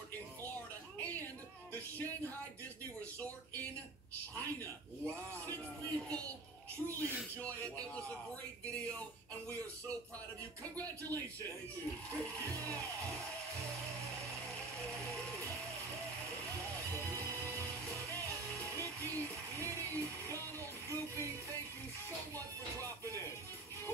Resort in Florida and the Shanghai Disney Resort in China. Wow. Six people truly enjoy it. Wow. It was a great video, and we are so proud of you. Congratulations.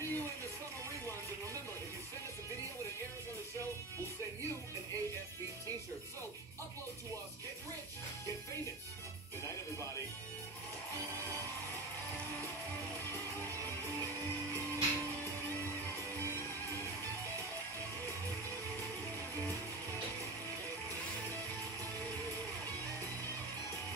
feeling the